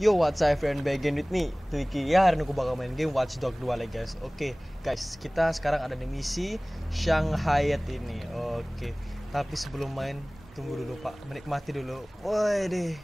Yo what's up friend back again with me Twiki Ya hari ini aku bakal main game Watch Dog 2 lagi guys Oke guys kita sekarang ada di misi Shanghai ini Oke Tapi sebelum main Tunggu dulu pak Menikmati dulu Woi deh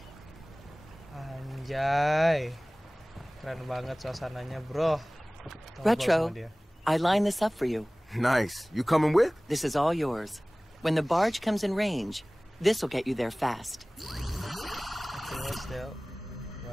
Anjay Keren banget suasananya bro Tolong Retro. I lined this up for you. Nice. You coming with? This is all yours. When the barge comes in range, this will get you there fast. Okay, what's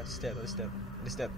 Step, step, step. it's dead.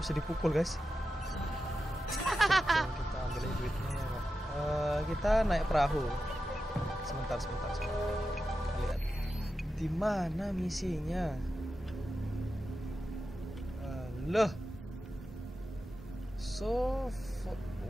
Bisa dipukul guys. kita ambil duitnya. Uh, kita naik perahu. Sebentar, sebentar, sebentar. Lihat. Di mana misinya? Lo? loh. So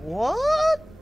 what?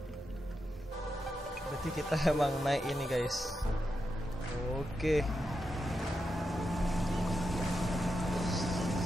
Berarti kita emang naik ini guys. Oke.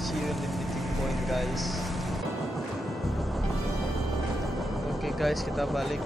See the meeting point guys. Oke guys kita balik.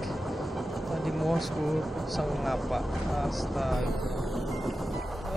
Tadi Mosku sang ngapa? Astaga.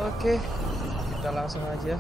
Oke. Kita langsung aja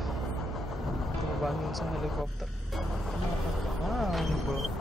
terbangin sang helikopter. Kenapa? Ah, ini bro.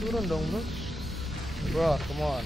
turun dong bro bro come on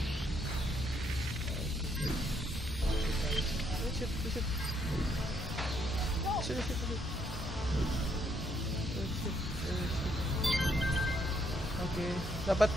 oke dapat,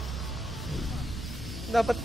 dapat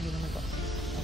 gimana pak?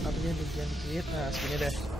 Angkatnya dikit dikit nah segini deh.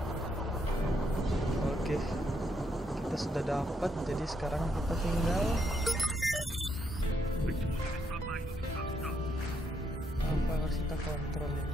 Oke. Kita sudah dapat Jadi sekarang kita tinggal Apa harus kita kontrol ini?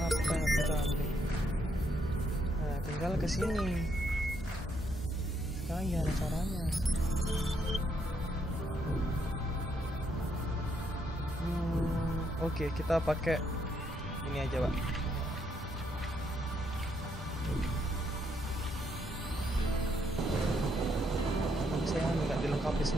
Apa yang kita ambil? Nah tinggal ke sini. Sekarang gimana caranya? Hmm, Oke, kita pakai ini aja, Pak.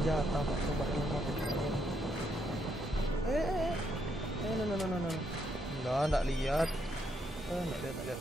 Senjata, Pak. Coba dilengkapi. Eh, eh, eh. Eh, no, no, no, no, no. Enggak, enggak lihat. Eh, enggak lihat, enggak lihat.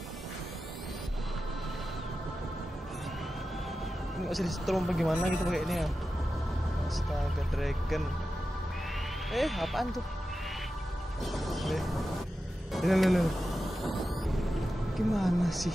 Ini nggak usah disetrum apa gimana gitu pakai ini ya. Astaga, dragon. Eh, apaan tuh? Eh, Loh, loh, loh. Gimana sih?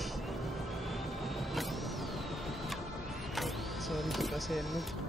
Sorry kita senuk.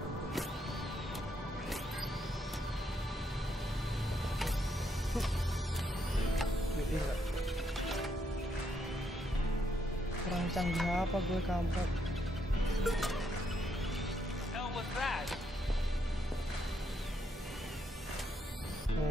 Canggih apa gue kampret?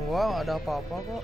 Wow, ada apa-apa kok.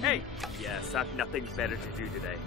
Hey! Yes, I've nothing better to do today.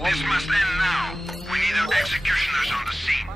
This must end now. We need our executioners on the scene.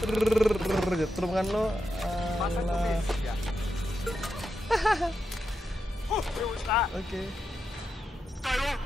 Rrrr, Jetrum kan lo. Alah. Where was that? Oke. Tyler,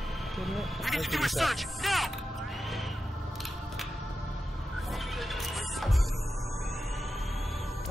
we need to do a search now.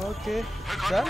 Oke. Dan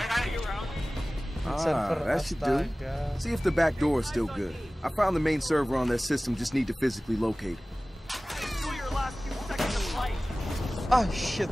Ah, that should do. astaga. See if the back door is still good. I found the main server on that system, just need to physically locate it. Enjoy your last few seconds of life. Ah shit.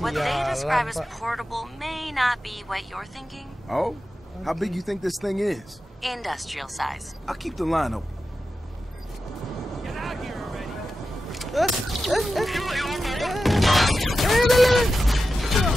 What they describe as portable may not be what you're thinking. Oh? How big you think this thing is? Industrial size. I'll keep the line open. Get out here already.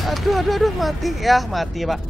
Aduh, aduh, aduh, mati. Ya, mati, Pak.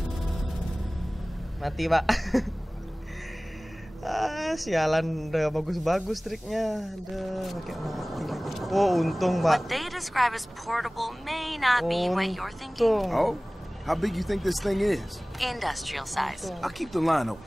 Mati, Pak. ah, sialan udah bagus-bagus triknya. Udah pakai mati lagi. Oh, untung, Pak. What they describe as portable may not be what you're thinking. Untung. Oh? How big you think this thing is? Industrial size. I'll keep the line open.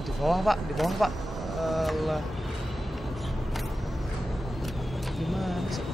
Di bawah pak, di bawah pak. Allah. Gimana sih?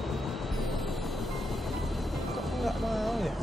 Kok nggak mau ya?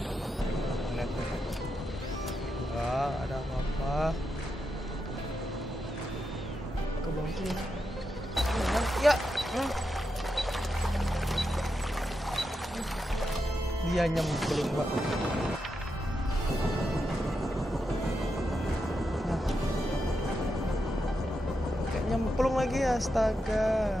Lagi astaga. Ah.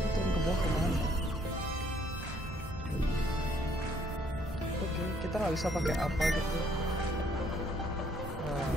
Itu ke bawah kemana? Oke, kita nggak bisa pakai apa gitu. Nah,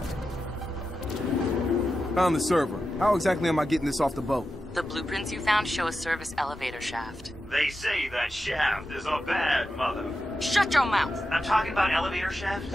Found the server. How exactly am I getting this off the boat? The blueprints you found show a service elevator shaft. They say that shaft is a bad mother. Shut your mouth! I'm talking about elevator shaft.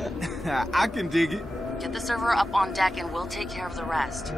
I can dig it. Get the server up on deck and we'll take care of the rest.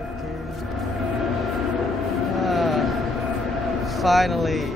Finally.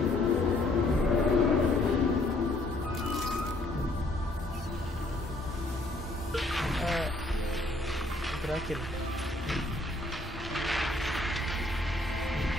Gerakin.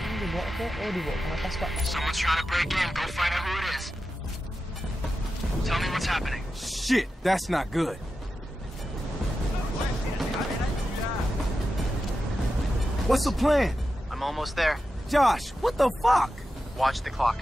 Ini dibawa ke, oh dibawa ke atas pak. Someone's trying to break in. Go find out who it is. Tell me what's happening. Shit, that's not good. What's the plan? I'm almost there. Josh, what the fuck? Watch the clock.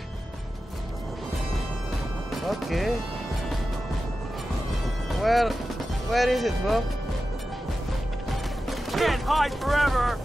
Okay. Where, where is it, bro? Can't hide forever.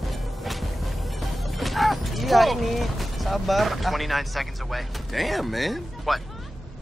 Iya ini, sabar. Ah, 29 seconds away. Damn, man. What?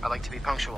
I like to be punctual.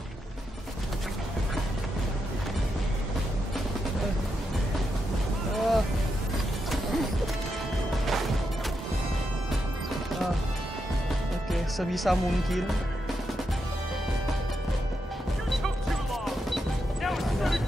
To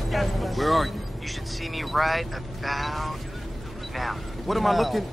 get Where are you? You should see me right about now. What am I looking?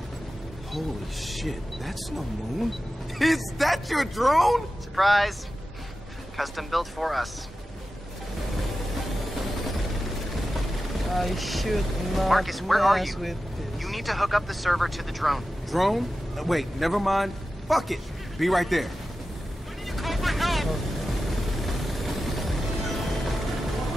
Holy shit, that's no moon. Is that your drone? Surprise! Custom built for us. I should not Marcus, where are you? You need to hook up the server to the drone. Drone? Uh, wait, never mind. Fuck it. Be right there.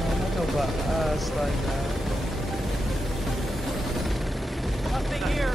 Mana coba? Astaga. nothing here.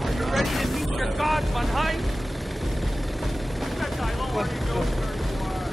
Are you ready to meet your god, Mannheim? That guy already knows where you are.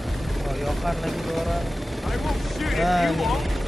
Lagi tuh orang. I won't shoot if Nah,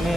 Get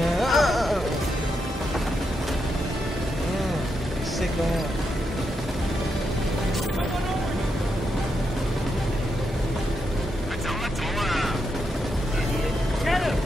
him!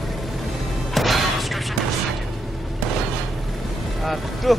Aduh.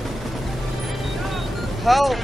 How?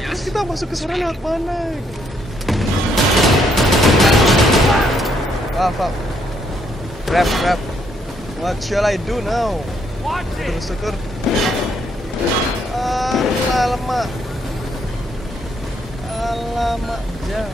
Terus kita masuk ke sana lewat mana? Ah, fuck. Crap, crap. What shall I do now? Bersyukur. Alah, lemak. Alah mak What's?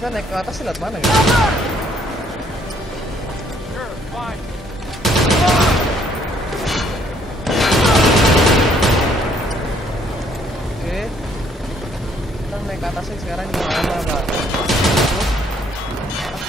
Kita naik ke atas lihat mana ya?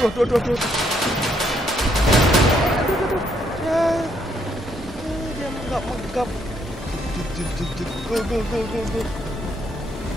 Aduh, aduh, aduh, aduh. Aduh, aduh, aduh. Ya. Dia menggap, menggap. Go, go, go, go, go.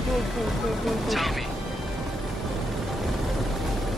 Go, go, go, go, go. Tell me.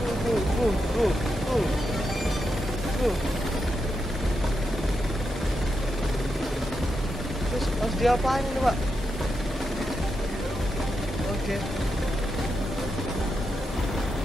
Go, go, go, go, go. Go. Terus harus diapain ini, Pak? Oke.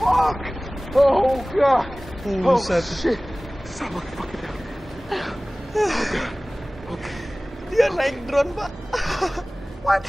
Fuck! Oh, God! Buset. shit! Someone fucking down. Okay. Dia naik drone, Pak. What?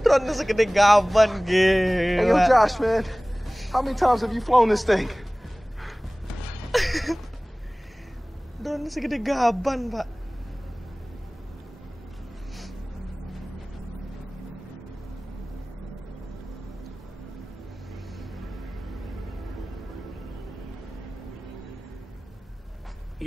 Drone segede gaban, gila. Hey, yo, Josh, man. How many times have you flown this thing? Drone segede gaban, Pak.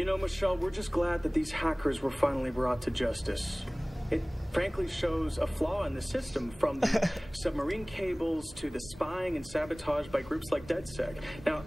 You know, Michelle, we're just glad that these hackers were finally brought to justice. It frankly shows a flaw in the system from the submarine cables to the spying and sabotage by groups like DedSec. Now,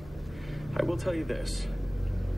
I will tell you this.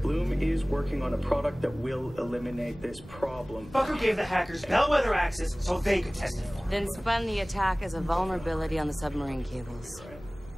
Blume is working on a product that will eliminate this problem. Fucker gave the hackers bellwether access so they could test it. Then spun the attack as a vulnerability on the submarine cables.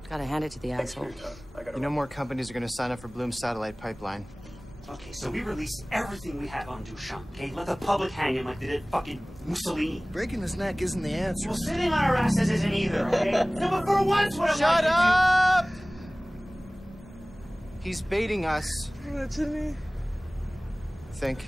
Gotta hand it to the Thanks asshole. your time. I gotta You know more companies are gonna sign up for Blume's satellite pipeline. Okay, so we release everything we have on Dušan, okay? Let the public hang him like they did fucking Mussolini. Breaking his neck isn't the answer. Well, sitting on our asses isn't either, okay? no, but for once, what Shut I up! He's baiting us. Macam ni. Think.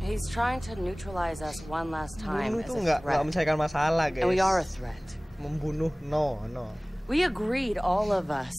He's trying to neutralize us one last time Bunuh as a nggak nggak threat. menyelesaikan masalah, guys. And we are a threat. Membunuh, no, no. We agreed, all of us,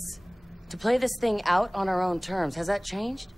to play this thing out on our own terms. Has that changed?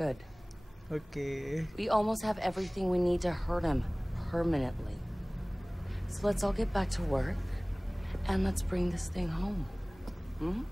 Good. Okay. We almost have everything we need to hurt him permanently. So let's all get back to work and let's bring this thing home. Hmm?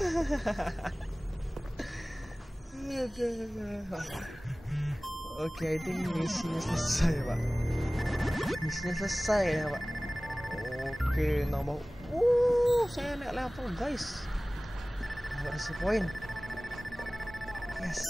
Oke, I think misinya selesai, Pak. Misinya selesai ya, Pak. Oke, nambah. Uh, saya naik level, guys. Dapat research point. Yes.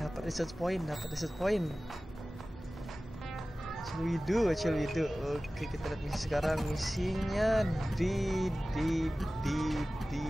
Dapat research point, dapat research point. Shall we do? Shall we do? Oke, kita lihat misi sekarang. Misinya di di di di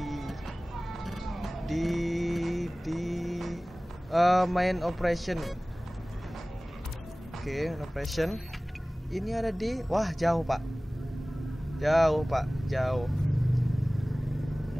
di di eh, main operation. Oke, main operation. Ini ada di wah jauh pak, jauh pak, jauh.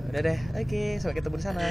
Udah deh, oke, sampai ketemu di sana.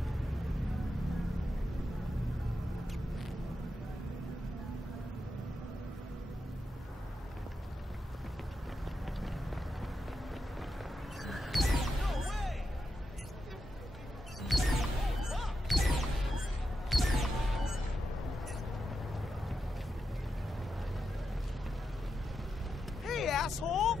Asshole!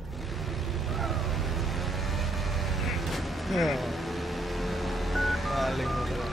Hmm. Paling udah.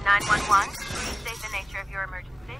911, please state the nature of your emergency.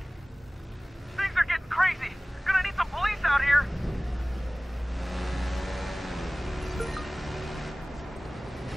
Things are getting crazy. Gonna need some police out here.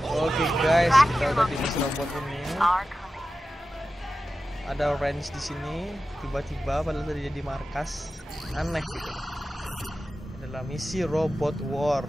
Oke guys, kita udah di mesin robot ini. Ada range di sini. Tiba-tiba padahal tadi jadi markas. Aneh gitu. Adalah misi robot war.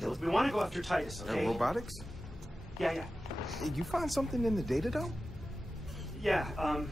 Look, we want to go after Tidis, Uh, okay? robotics? Yeah, yeah. Did you find something in the data dome? Yeah, um,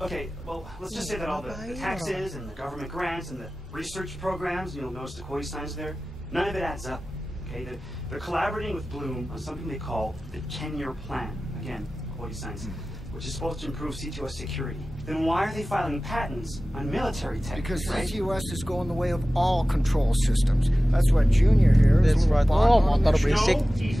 okay, well, let's just say that all the, the taxes and the government grants and the research programs, you'll notice the Koi signs there, none of it adds up, okay? They're, they're collaborating with Blume on something they call the 10-year plan. Again, Koi signs, which is supposed to improve CTOS security. Then why are they filing patents on military tech? Because right? CTOS is going the way of all control systems. That's what Junior here is. That's a right. Oh, on a motor mission. No, he's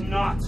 not.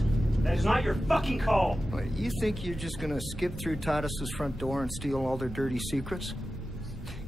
That is not your fucking call. What, You think you're just gonna skip through Tidis's front door and steal all their dirty secrets?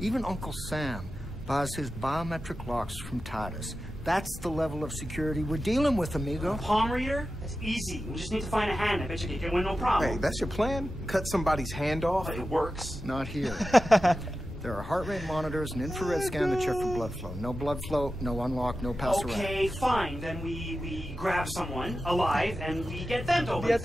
Even Uncle Sam buys his biometric locks from Tidis. That's the level of security we're dealing with, amigo. Palm reader? That's easy. We just need to find a hand. I bet you can get one no problem. Hey, that's your plan? Cut somebody's hand off? But it works. Not here. there are heart rate monitors and infrared scan to check for blood flow. No blood flow, no unlock, no pass around. Okay, fine. Then we we grab someone alive and we get them to open Dia it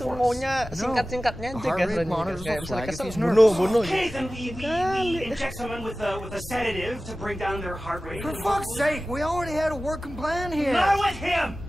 tuh maunya singkat-singkatnya aja heart kan rate monitors kayak will misalnya flag if kesel bunuh bunuh Okay, then we, we, we inject someone with a with a sedative to bring down their heart rate. For fuck's sake, we already had a working plan here. Not with him.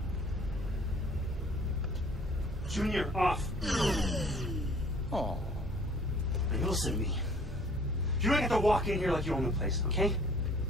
Junior, off. Oh, Now you listen to me. You don't get to walk in here like you own the place, okay?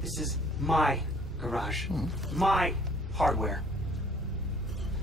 This is my garage, my hardware.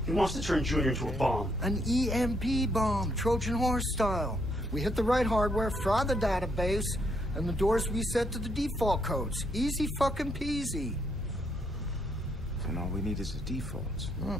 He wants to turn Junior into a bomb. an EMP bomb, Trojan horse style. We hit the right hardware, fry the database, and the doors reset to the default codes. Easy fucking peasy. And all we need is the defaults. Hmm.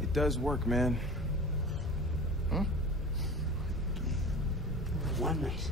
It does work, man. One night.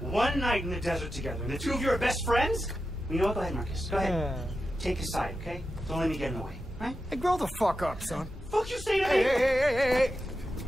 One night in the desert together, and the two of you are best friends? You know what? Go ahead, Marcus. Go ahead. Take his side, okay? Don't let me get in the way, right? Hey, grow the fuck up, son. Fuck you say to me! Hey, hey, hey, hey, hey, hey.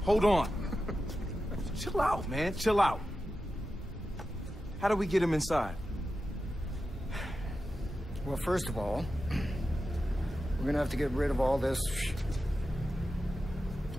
Hold on. Chill out, man. Chill out. How do we get him inside? Well, first of all, we're gonna have to get rid of all this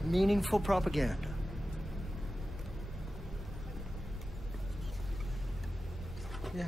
meaningful propaganda. Ya.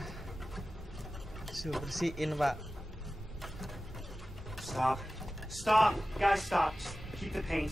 Suruh bersihin, Pak. Stop. Stop! Guys, stop. Just keep the paint.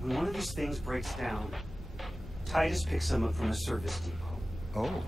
When one of these things breaks down, Tidis picks them up from a service depot. Oh.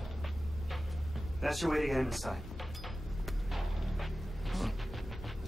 That's your way to get him inside.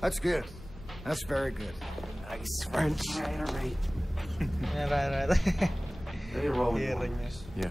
That's good. That's very good. Nice French. All right, all right. Ya, right, right. Ready to roll when you Iya, want, ringnya. Marcus. Yeah.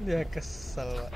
Dia kesel, Pak.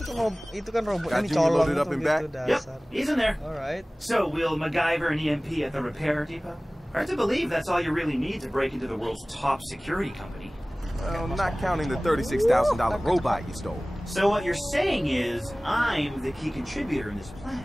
Itu kan, rob- itu kan robot Got ini colong loaded up and gitu back? Yep, he's in there. Alright. So, will MacGyver and EMP at the repair depot? Hard to believe that's all you really need to break into the world's top security company. Well, not counting the $36,000 robot you stole. So what you're saying is, I'm the key contributor in this plan.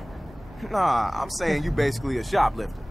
Nah, I'm saying you basically a shoplifter.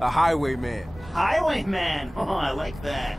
A highwayman. Highwayman! Oh, I like that.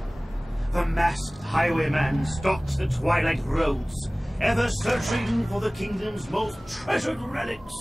The masked highwayman stalks the twilight roads, ever searching for the kingdom's most treasured relics.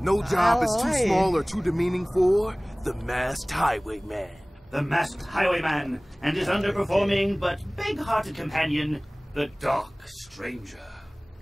No job is too small or too demeaning for the masked highwayman. The masked highwayman and his underperforming but big-hearted companion, the Dark Stranger.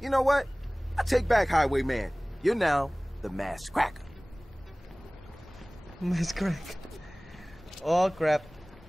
You know what? I take back highwayman. You're now the masked cracker. Mas crack. Oh crap.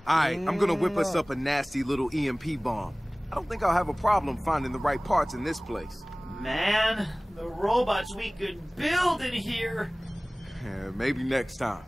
Alright, I'm gonna whip us up a nasty little EMP bomb. I don't think I'll have a problem finding the right parts in this place. Man, the robots we could build in here. Eh, maybe next time.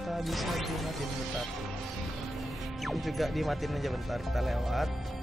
Kita bisa dimatiin bentar. Ini juga dimatiin aja bentar. Kita lewat.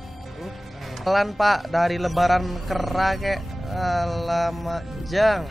Pelan pak dari lebaran kera kek eh, lama jang.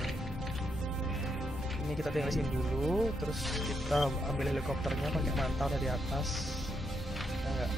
Ini kita tinggal tinggalin dulu terus kita ambil helikopternya pakai mantau dari atas. Enggak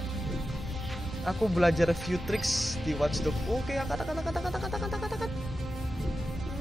aku belajar few tricks di watchdog oke angkat angkat angkat angkat angkat angkat angkat angkat.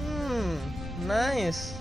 Hmm nice.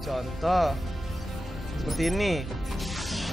Contoh. Seperti ini.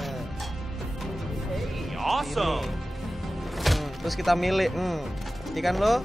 Nah. Hey, awesome terus kita milih, hmm, ikan lo.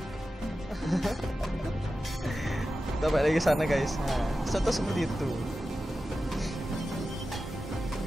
kita balik lagi sana guys. Nah, contoh seperti itu.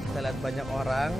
Kita lihat banyak orang.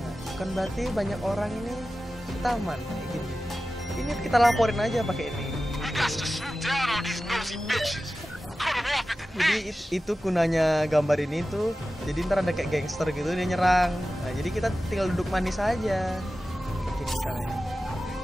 Nah, bukan berarti banyak orang ini taman kayak gini. Ini kita laporin aja pakai ini. Jadi it- itu gunanya gambar ini tuh jadi ntar ada kayak gangster gitu dia nyerang. Nah, jadi kita tinggal duduk manis aja. Gini caranya.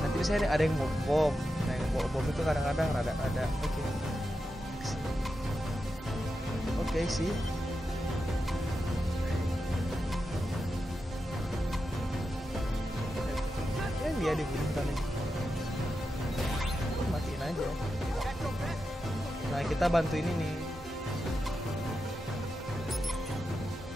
Nanti misalnya ada yang mau bom. Nah, yang bawa bom itu kadang-kadang rada-rada oke. Oke sih. Ya dia dibunuh tadi. Matiin aja. Nah kita bantu ini nih.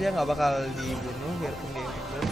Dia nggak bakal dibunuh biarpun dia infected.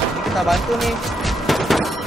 Ini kita bantu nih.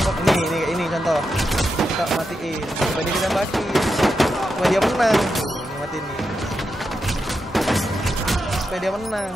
Oh, ini ini ini contoh. Kita matiin. Coba dia kita mati. Supaya dia menang. Ini matiin nih. Supaya dia menang.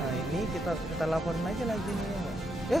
Nah ini kita kita laporin aja lagi nih. Ya,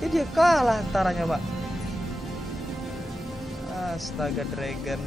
ya dia kalah antaranya pak. Astaga dragon.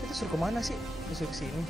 Itu suruh ke mana sih? Disuruh ke sini.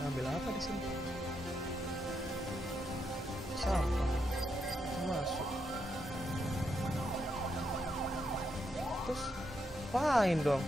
Ngambil apa di sini? Sampah. Masuk. ngapain dong?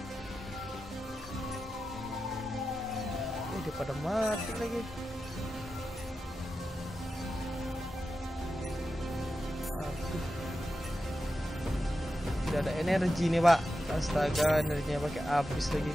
Eh, dia pada mati lagi. Energi nih, Pak. Astaga, energinya pakai habis lagi.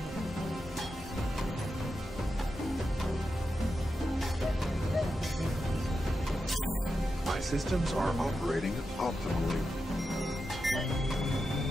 My systems are operating optimally.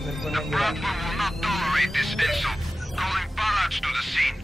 Handphone yang Bravo hilang. will not tolerate this insult. Calling barracks to the scene.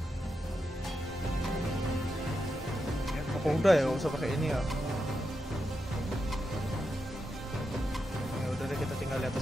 Apa udah ya, nggak usah pakai ini. Ya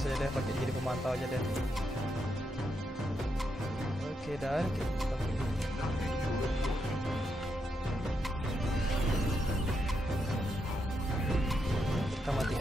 aja deh, pakai jadi pemantau aja deh. Oke dan kita kita mati.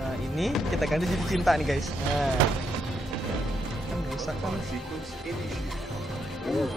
Nah ini kita ganti jadi cinta nih guys. Nah kan rusak kan. Initiated.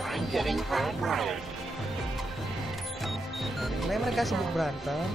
I'm getting hardwired. Mulai mereka sibuk berantem.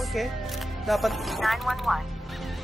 Oke, dapat 911.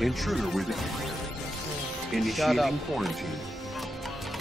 Intruder with it. Initiating quarantine.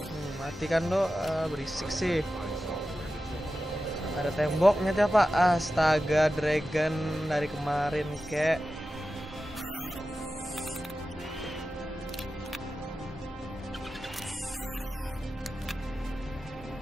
Hmm, matikan lo Ah, berisik sih ada temboknya tiap pak. Astaga dragon dari kemarin kek.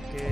Oke.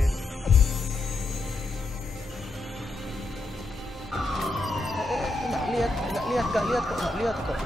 Nggak lihat nggak lihat nggak lihat kok nggak lihat kok.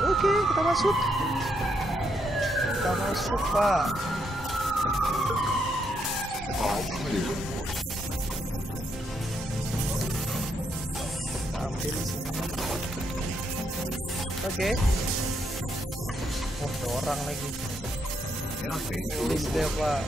Oke kita masuk. Kita masuk pak Listnya apa?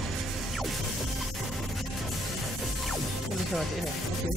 Ini bisa ini ya? Oke.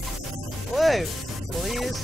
Woi! Polis!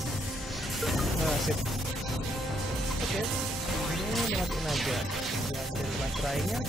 Nah, sip Oke okay. Ini matiin aja Diambil baterainya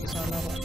Ke sana pak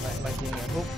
Baik lagi ya Hup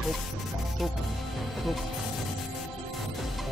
Hup hook hook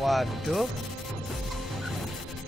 waduh.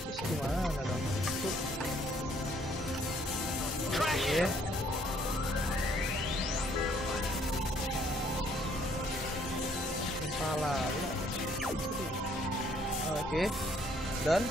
Terus gimana dong hook oke. Kepala oke. Dan?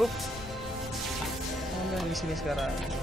Up. Mana di sini sekarang?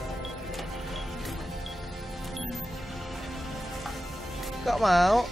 Gak mau.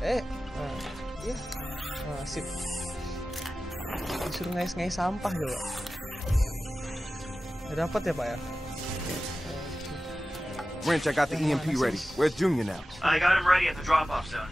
Eh, nah, iya, nah, sip. Disuruh ngais-ngais sampah coba. Udah dapat ya pak ya? Wrench, I got the EMP ready. Where's Junior now? I got him ready at the drop-off zone.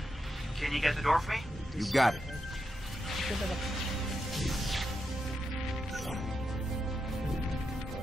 Can you get the door for me? You got it.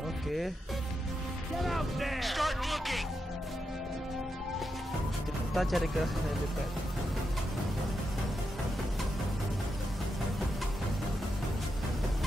Oke. Start looking. Kita cari ke helipad.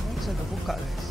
Ini bisa kebuka guys.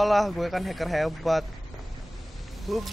Iyalah, gue kan hacker hebat. Hup.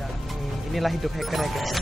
Ya, ini- inilah hidup hacker ya guys.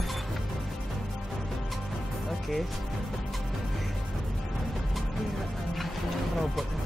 Oke. Ya robotnya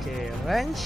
oke range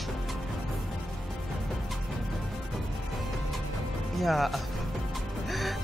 ya.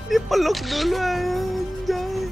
Dipeluk dulu anjay.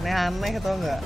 Aneh-aneh tau nggak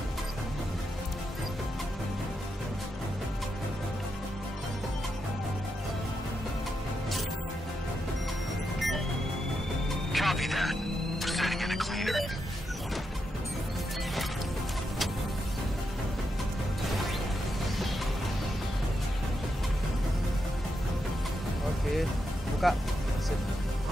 buka. Sip.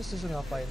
terus disuruh ngapain?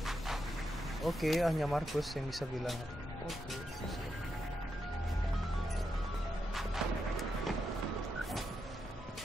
Oke hanya Markus yang bisa bilang. Oke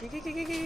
Kiki kiki kiki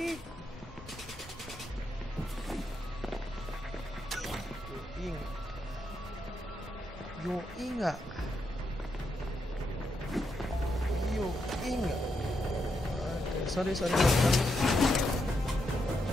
sorry sorry.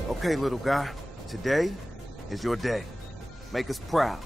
Okay, little guy. Today is your day. Make us proud.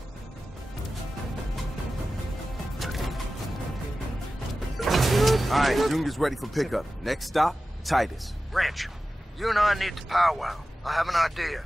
All right, Junior's ready for pickup. Next stop, Tidis. Wrench, you and I need to powwow. I have an idea.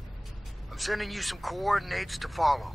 I'm sending you some coordinates to follow.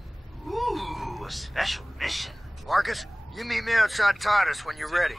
Ooh, a special mission. Marcus, you meet me outside Tidis when you're ready.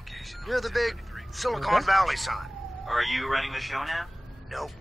Near the big Silicon Valley sign. Are you running the show now? Nope.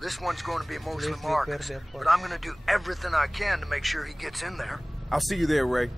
This one's going to be mostly Marcus, but I'm going to do everything I can to make sure he gets in there. I'll see you there, Ray.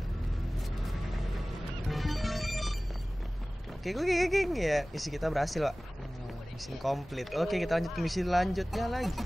Oke, oke, oke, ya misi kita berhasil, Pak. Hmm, misi komplit. Oke, kita lanjut ke misi selanjutnya lagi.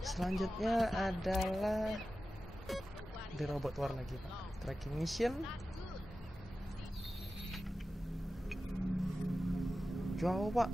Selanjutnya adalah di robot warna lagi, Pak. Tracking mission. Jauh, Pak.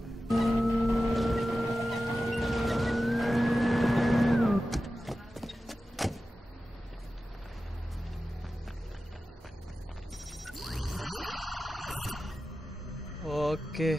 Oke,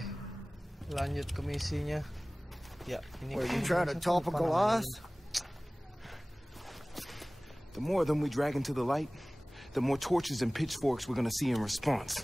lanjut ke misinya. Ya, ini. Were you trying to siapa top a lupa Goliath? namanya. The more of them we drag into the light, the more torches and pitchforks we're gonna see in response.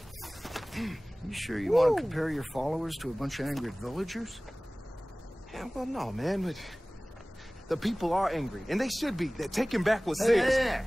You sure you want to compare your followers to a bunch of angry villagers? Yeah, well, no, man, but the people are angry, and they should be. They're taking back what's Hey, theirs. hey.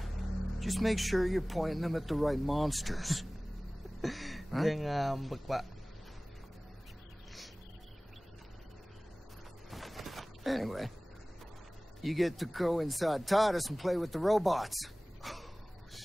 Just make sure you're pointing them at the right monsters. Dia ngambek, Pak. Anyway, you get to go inside Tidis and play with the robots.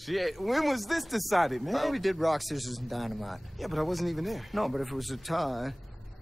Shit, when was this decided, man? Well, we did rock, scissors, and dynamite. Yeah, but I wasn't even there. No, but if it was a tie,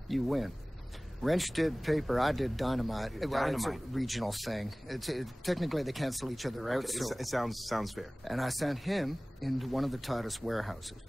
you win. Wrench did paper, I did dynamite. Well, it's a Dynamite. regional thing. It's, it, technically, they cancel each other out, Okay, so... it, it sounds sounds fair. And I sent him into one of the Tidis warehouses.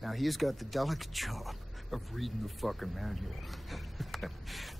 Now, he's got the delicate job of reading the fucking manual.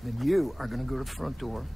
then you are gonna go to the front door,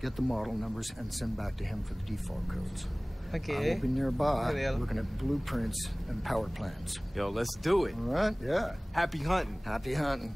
get the model numbers, and send back to him for the default codes. Oke. I will be nearby looking at blueprints and power plans. Yo, let's do it. All right? Yeah. Happy hunting. Happy hunting.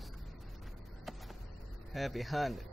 Happy hunting.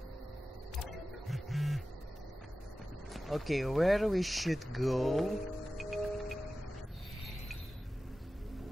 Okay, where we should go?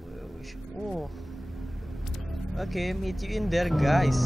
Where we should... Oh. Okay, meet you in there, guys.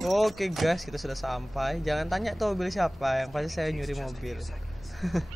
Oke, guys, kita sudah sampai. Jangan tanya tuh mobil siapa, yang pasti saya nyuri mobil.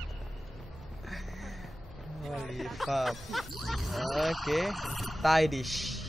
Fuck. Oke, Tidish.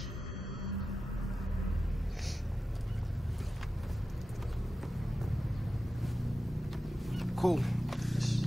Cool.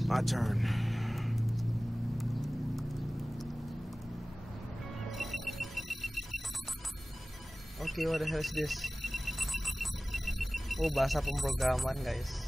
My turn. Oke, what the hell is this? Oh, bahasa pemrograman, guys.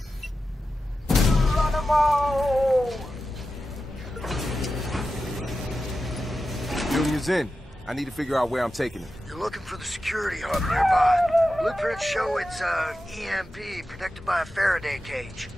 Junior's in. I need to figure out where I'm taking him. You're looking for the security hub nearby. Blueprints show it's uh, EMP protected by a Faraday cage.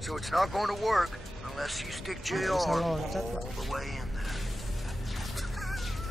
So it's not going to work unless you stick JR all the way in there.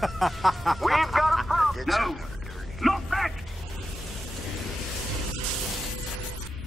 We've got a problem. No. Not that!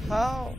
How?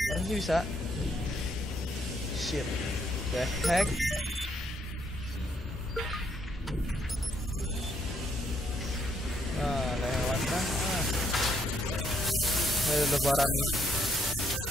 Sekarang sih bisa. Shit. The heck? Lewat kan. Ah. Ini lebaran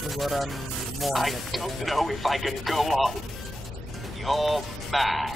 lebaran I monyet. don't know if I can go on. You're mad.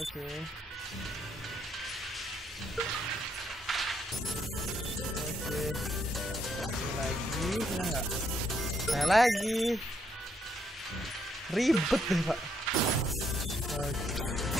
Oke. Oke. Ini lagi, nah nggak? Nah lagi. Ribet deh pak. Oke.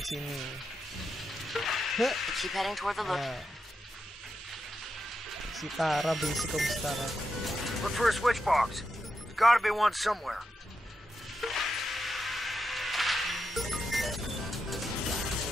Di sini. Heh. Keep heading toward the look. Nah. Si Tara basic om si Tara. Look for a switch box. There's gotta be one somewhere.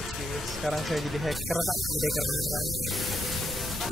Oke, sekarang saya jadi hacker, Kak. Jadi hacker beneran.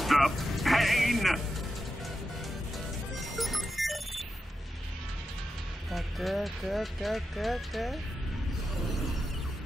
The pain! Kak, ke, ke, ke, ke, ke.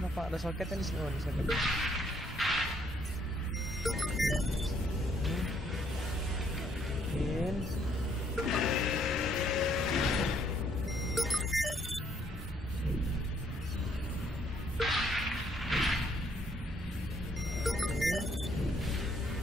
Kenapa ada soketnya di sini? Oh, di soket. In.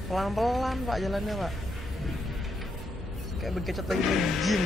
Pelan-pelan pak jalannya pak Kayak bekecot lagi gym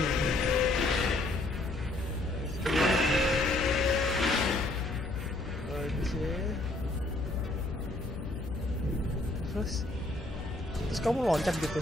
Terus kamu loncat gitu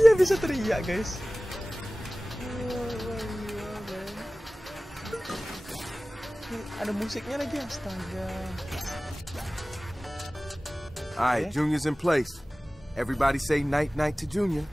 Dia bisa teriak guys Ada musiknya lagi astaga All right, Junior's in place. Everybody say night night to Junior.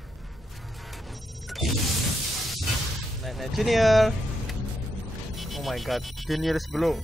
Night Night Junior. Oh my god, Junior is below.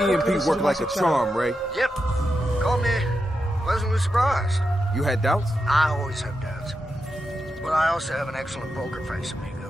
EMP worked like a charm, Ray. Yep. Call me pleasantly surprised. You had doubts? I always have doubts. But I also have an excellent poker face, amigo.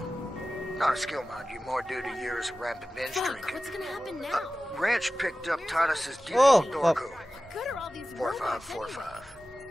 Not a skill, mind you, more due to years of rampant binge Fuck, drinking. what's gonna happen now? Wrench picked up Tidis's Oh, default door fuck. code. What good are all these Four robots five four anyway? five.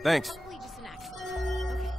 Thanks. Probably just an accident.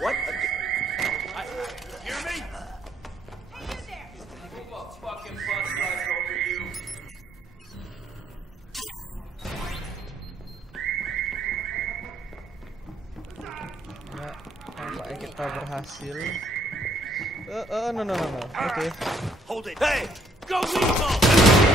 What? Hear me? Fucking bus drives nampaknya kita berhasil. Eh, eh, no, no, no, no. Oke. Hold it. Hey! Go lethal!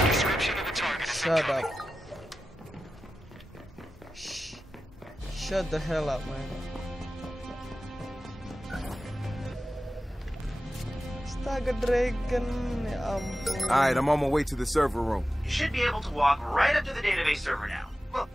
Description of the target. Shut up. Shh. Shut the hell up, man. Astaga Dragon, ya ampun. All right, I'm on my way to the server room. You should be able to walk right up to the database server now. Look.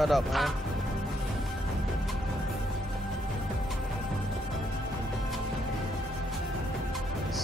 Shut up, man.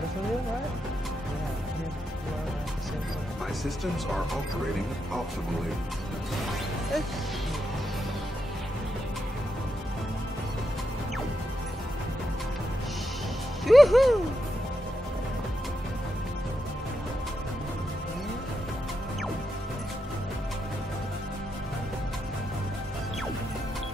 Right? Yeah, yeah. My systems are operating optimally.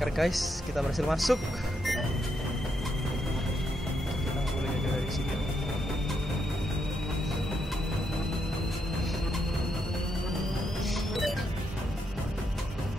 Hacker guys, kita berhasil masuk. Kita boleh gagal dari sini.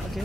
Oke.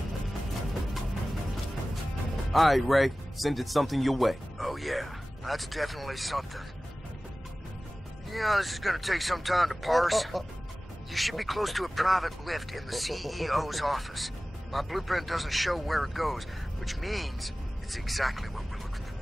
All right, Ray. Send it something your way. Oh, yeah. That's definitely something. You know, this is gonna take some time to parse. Oh, oh, oh. You should be close to a private lift in the CEO's office. My blueprint doesn't show where it goes, which means it's exactly what we're looking for.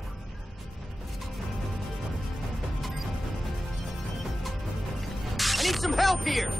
I need some help here.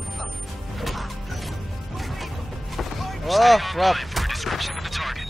Oh, crap. For a description of the target.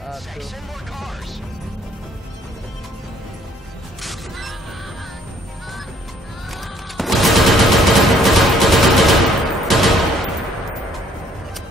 Aduh.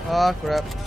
Ah, crap.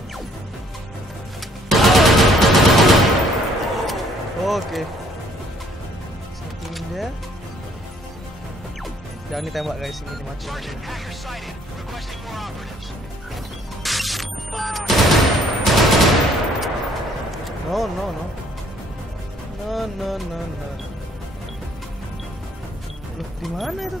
Loh, di mana itu?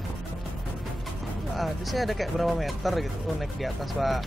Ada sih ada kayak berapa meter gitu. Oh, naik di atas, Pak.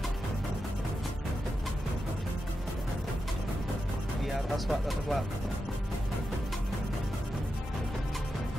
Di atas, Pak, Pak.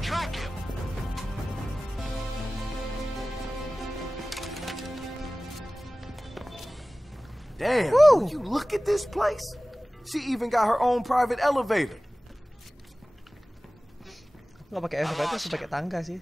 Track him. Damn, Woo! you look at this place? She even got her own private elevator. Nggak pakai elevator, sih pakai tangga sih.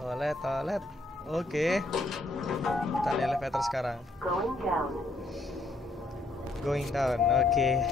Toilet, toilet. Oke. Kita lihat elevator sekarang. Going down. Going down. Oke.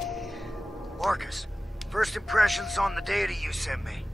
Marcus, first impressions on the data you sent me.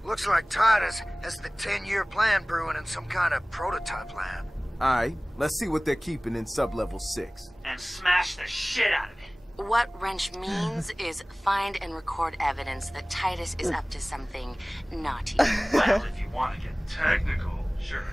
Looks like Tidis has the 10-year plan brewing in some kind of prototype lab. All right, let's see what they're keeping in sub-level 6. And smash the shit out of it. What wrench means is find and record evidence that Tidis is up to something naughty. Well, if you want to get technical, sure.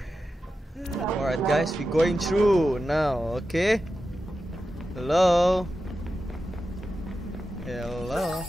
Alright guys, we're going through now, okay? Hello? Hello?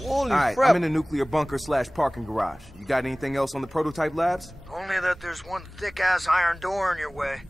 Holy All right, crap! I'm in a nuclear bunker slash parking garage. You got anything else on the prototype labs? Only that there's one thick-ass iron door in your way.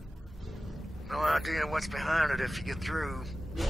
No idea what's behind it if you get through.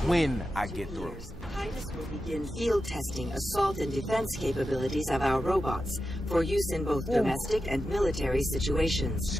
When I get through. Tidis will begin field testing assault and defense capabilities of our robots for use in both domestic and military situations.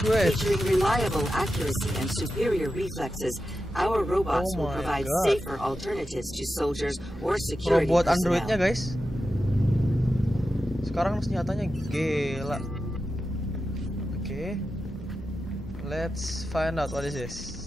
Great. Featuring reliable accuracy and superior reflexes, our robots Oh will provide God. safer alternatives to soldiers or security Robot personnel. androidnya guys Sekarang senjatanya gila Oke Let's find out what is this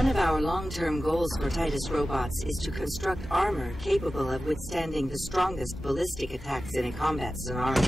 One of our long-term goals for Tidis robots is to construct armor capable of withstanding the strongest ballistic attacks in a combat scenario.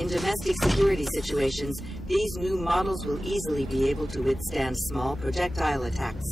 In domestic security situations, these new models will easily be able to withstand small projectile attacks,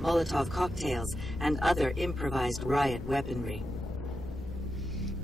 Molotov cocktails, and other improvised riot weaponry.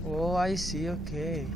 Oh I see Okay.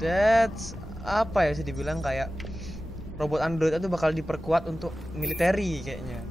That's Apa ya bisa dibilang kayak Robot android itu bakal diperkuat untuk military kayaknya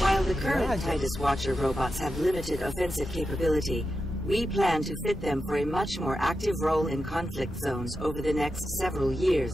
While the current Tidis Watcher robots have limited offensive capability, we plan to fit them for a much more active role in conflict zones over the next several years.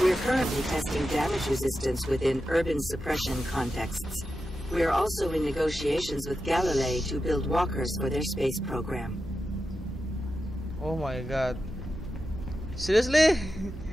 We're currently testing damage resistance within urban suppression contexts. We're also in negotiations with Galilei to build walkers for their space program. Oh my god Seriously?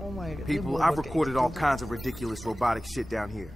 Oh my god People, I've recorded all kinds of ridiculous robotic shit down here.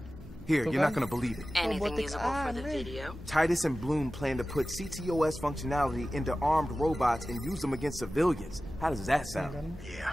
Here, you're not gonna believe it. Anything Robotics usable for the video? Tidis and Blume plan to put CTOS functionality into armed robots and use them against civilians. How does that sound? Yeah.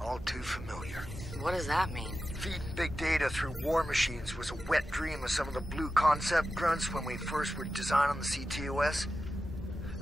All too familiar. What does that mean? Feeding big data through war machines was a wet dream of some of the Blume concept grunts when we first were designing the CTOS.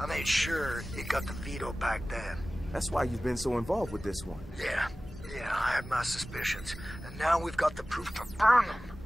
I made sure it got the veto back then. That's why you've been so involved with this one. Yeah, yeah, I had my suspicions. And now we've got the proof to burn them.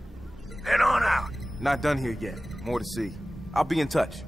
Head on out. Not done here yet. More to see. I'll be in touch.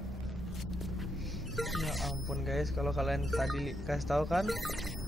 Ya ampun guys, kalau kalian tadi kasih tahu kan,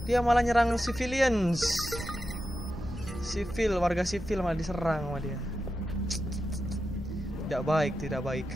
dia malah nyerang civilians. Sivil, warga sivil malah diserang sama dia. Tidak baik, tidak baik.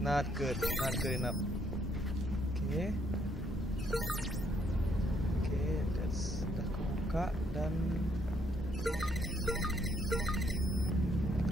Not good, not good enough. Oke. Oke, that's udah kebuka dan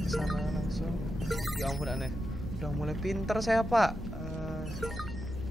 ke sana langsung. Ya ampun aneh. Udah mulai pinter saya pak. Eh,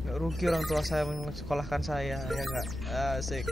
nggak rugi orang tua saya menyekolahkan saya ya nggak asik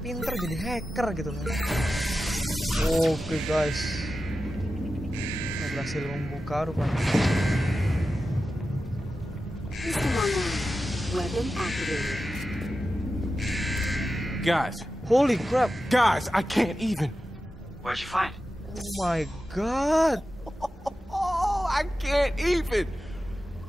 pinter jadi hacker gitu loh oke guys Saya berhasil membuka rupanya System online. Weapon activated. Guys. Holy crap. Guys, I can't even. What'd you find? oh my god Oh, I can't even.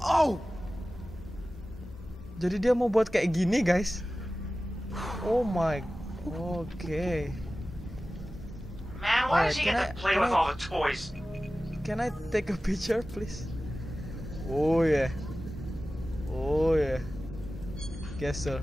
Oh. jadi dia mau buat kayak gini guys oh my Okay. Man, why Alright, did you can get I- to play with I- all the toys? Can I take a picture, please? Oh yeah. Oh yeah. Yes, sir.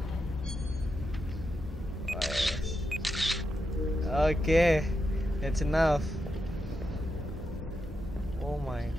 Okay, that's enough. Oh my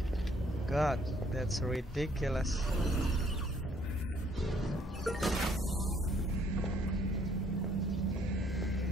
god, that's ridiculous.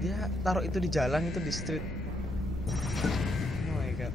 Dia taruh itu di jalan itu di street. Oh my god.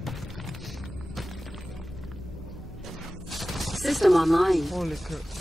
System online. Holy crap.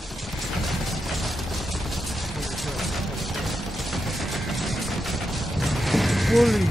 Holy.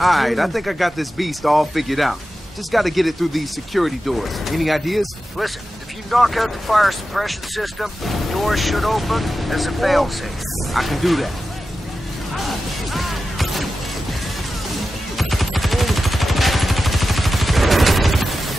Alright, I think I got this beast all figured out. Just gotta get it through these security doors. Any ideas? Listen, if you knock out the fire suppression system, doors should open as a failsafe. Oh. I can do that.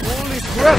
Holy crap!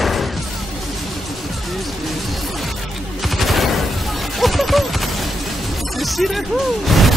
This is. you see that?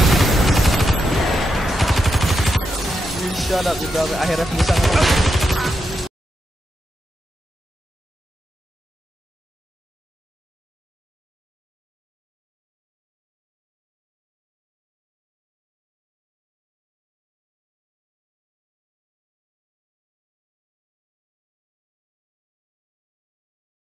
You shut up, udah akhirnya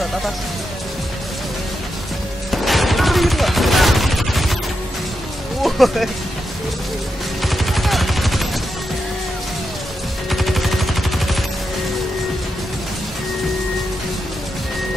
nggak atas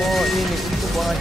Oh ini itu banget.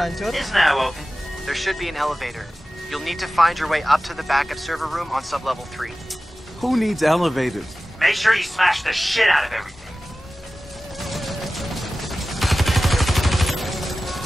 Hancur. is now open. There should be an elevator. You'll need to find your way up to the backup server room on sublevel 3. Who needs elevators? Make sure you smash the shit out of everything.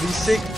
Bisik. Wah,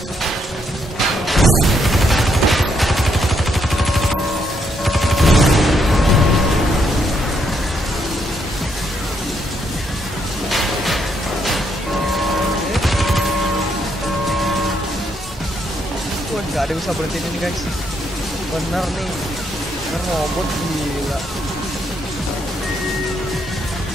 nggak ada yang bisa berhentiin ini guys. Bener nih. Bener robot gila.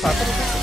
pássaro.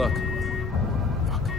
Good, good luck.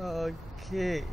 Oke.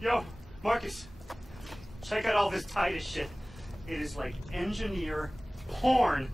Yo, Marcus, check out all this Tidis shit. It is like engineer porn.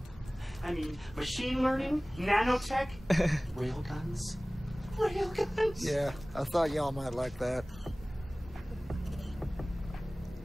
I mean, machine learning, nanotech, railguns, railguns. Yeah, I thought y'all might like that.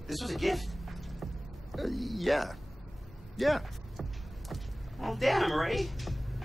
This was a gift. Uh, yeah. Yeah. Well, damn, Ray.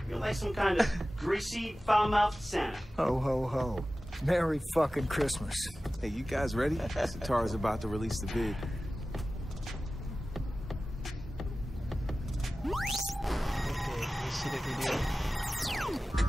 You're like some kind of greasy, foul-mouthed Santa. Ho, ho, ho. Merry fucking Christmas. Hey, you guys ready? Sitara's about to release the bid.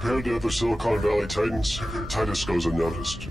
Compared to other Silicon Valley titans, Tidis goes unnoticed.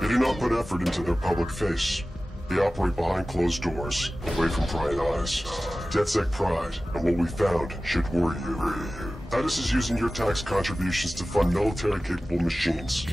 They do not put effort into their public face. They operate behind closed doors, away from prying eyes. DedSec pride, and what we found should worry you. Tidis is using your tax contributions to fund military-capable machines.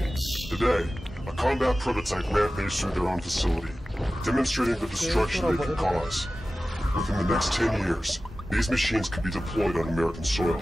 Today, a combat prototype rampaged through their own facility, demonstrating the destruction they can cause. Within the next 10 years, these machines could be deployed on American soil.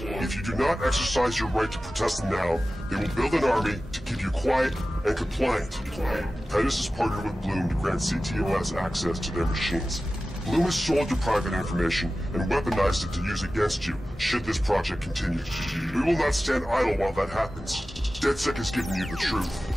If you do not exercise your right to protest now, they will build an army to keep you quiet and compliant. Tidis has partnered with Blume to grant CTOS access to their machines. Blume has sold your private information and weaponized it to use against you should this project continue. We will not stand idle while that happens. DedSec has given you the truth.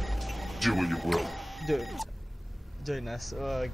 Do what you will. Join. Join us. Oke.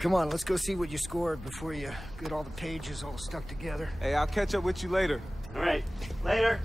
Come on, let's go see what you scored before you get all the pages all stuck together. Hey, I'll catch up with you later. All right, later.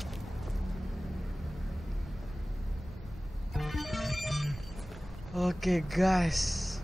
Oke guys.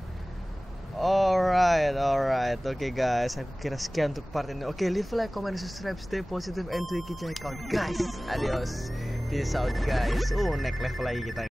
Alright, alright. banget. Oke guys, aku kira sekian untuk part ini. Oke, leave a like, comment, subscribe, stay positive, and Twiki check out guys. Adios. Peace out guys. Oh, naik level lagi kita.